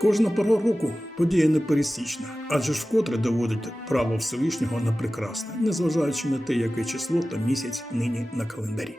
Кожна пора року подія непересічна, адже ж вкотре доводить право Всевишнього на прекрасне, незважаючи на те, яке число та місяць нині на календарі.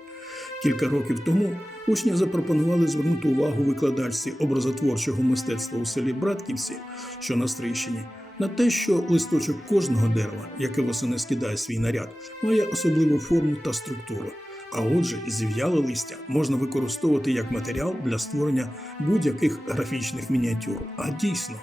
Кілька років тому учні запропонували звернути увагу викладачці образотворчого мистецтва у селі Братківці, що на Стрийщині, на те, що листочок кожного дерева, яке восени скидає свій наряд, має особливу форму та структуру. А отже, зів'яле листя можна використовувати як матеріал для створення будь-яких графічних мініатюр. А дійсно,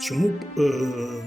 чому б е,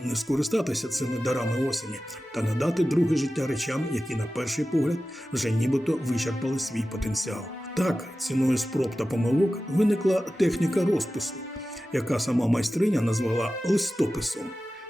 не скористатися цими дарами осені та надати друге життя речам, які на перший погляд вже нібито вичерпали свій потенціал? Так, ціною спроб та помилок виникла техніка розпису, яка сама майстриня назвала листописом.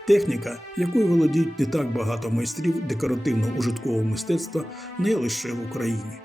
Техніка, якою володіють не так багато майстрів декоративно-ужиткового мистецтва не лише в Україні.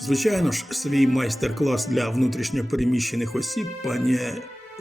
Звичайно ж, свій майстер-клас для внутрішньопереміщених осіб пані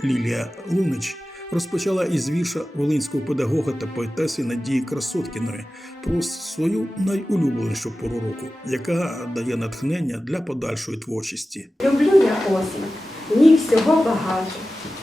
Лілія Лунич розпочала із вірша волинського педагога та поетеси Надії Красоткіної про свою найулюбленішу пору року, яка дає натхнення для подальшої творчості. Люблю я осінь, в ній всього багато.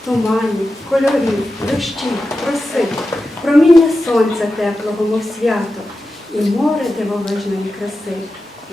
Туманів, кольорів, дощів, роси, проміння сонця теплого, мов свято, і море дивовижної краси.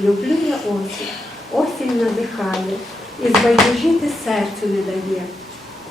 Люблю я осінь, осінь надихає, і збайдужити серцю не дає.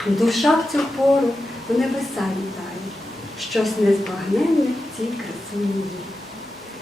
Душа в цю пору в небеса літає, щось незбагненне в цій красуні є.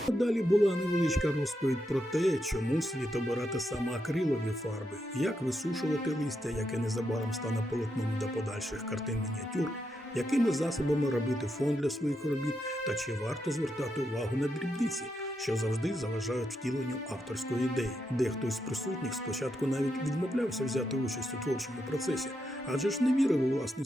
Далі була невеличка розповідь про те, чому слід обирати саме акрилові фарби, як висушувати листя, яке незабаром стане полотном для подальших картин мініатюр, якими засобами робити фон для своїх робіт, та чи варто звертати увагу на дрібниці, що завжди заважають втіленню авторської ідеї. Дехто із присутніх спочатку навіть відмовлявся взяти участь у творчому процесі, адже ж не вірив у власні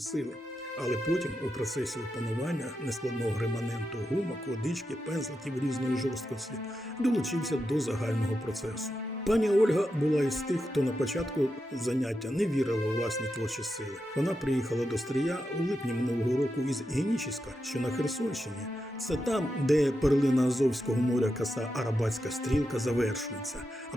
сили. Але потім у процесі опанування нескладного гриманенту гумок, водички, пензликів різної жорсткості долучився до загального процесу. Пані Ольга була із тих, хто на початку заняття не вірив у власні творчі сили. Вона приїхала до Стрия у липні минулого року із Генічіська, що на Херсонщині. Це там, де перлина Азовського моря коса Арабатська стрілка завершується, а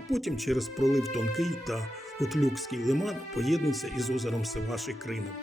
потім через пролив Тонкий та Утлюкський лиман поєднується із озером Севаші Кримом.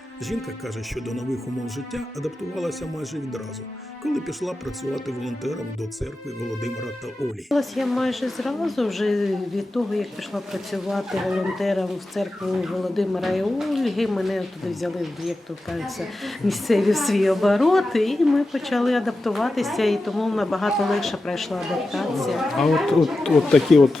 Жінка каже, що до нових умов життя адаптувалася майже відразу, коли пішла працювати волонтером до церкви Володимира та Олі. Я майже зразу вже від того, як пішла працювати волонтером в церкву Володимира і Ольги. Мене туди взяли, як то кажеться, місцеві в свій оборот, і ми почали адаптуватися, і тому набагато легше пройшла адаптація. А от, от, от такі от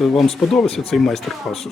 вам сподобався цей майстер-клас?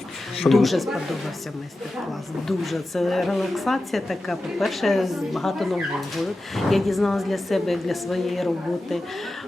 Дуже сподобався майстер-клас. Дуже це релаксація така. По-перше, багато нового. Я дізналась для себе, для своєї роботи.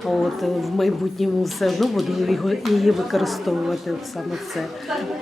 От в майбутньому все одно буду його її використовувати. От саме це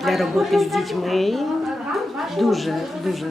для роботи з дітьми. Дуже, дуже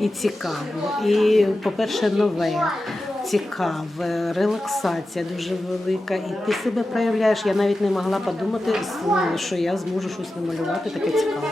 і цікаво. І, по-перше, нове. Цікаве, релаксація дуже велика, і ти себе проявляєш. Я навіть не могла подумати, що я зможу щось намалювати таке цікаве.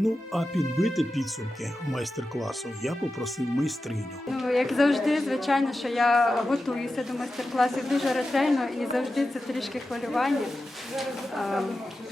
Ну а підбити підсумки майстер-класу я попросив майстриню. Ну, як завжди, звичайно, що я готуюся до майстер-класів дуже ретельно і завжди це трішки хвилювання.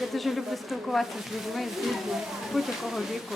Я дуже люблю спілкуватися з людьми, з дітьми будь-якого віку,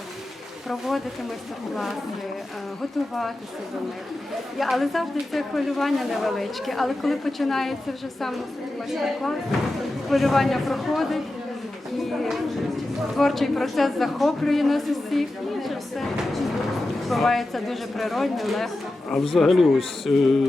проводити майстер-класи, готуватися до них. Я, але завжди це хвилювання невеличке. Але коли починається вже сам майстер-клас, хвилювання проходить і творчий процес захоплює нас усіх, і вже все відбувається дуже природно, легко. А взагалі ось е,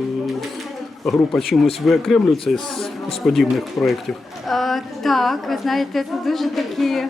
група чимось виокремлюється з, з подібних проєктів? Е, так, ви знаєте, це дуже такі е,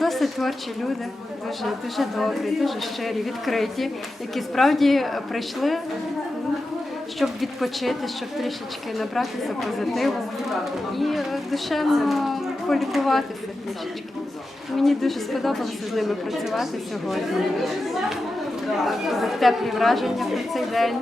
досить творчі люди, дуже, дуже добрі, дуже щирі, відкриті, які справді прийшли, ну, щоб відпочити, щоб трішечки набратися позитиву і душевно полікуватися. Мені дуже сподобалося з ними працювати сьогодні. Теплі враження про цей день.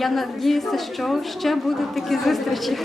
Я надіюся, що ще будуть такі зустрічі.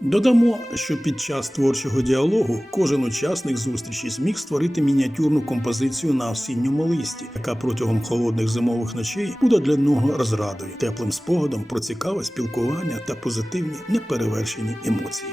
Додамо, що під час творчого діалогу кожен учасник зустрічі зміг створити мініатюрну композицію на осінньому листі, яка протягом холодних зимових ночей буде для нього розрадою, теплим спогадом про цікаве спілкування та позитивні неперевершені емоції.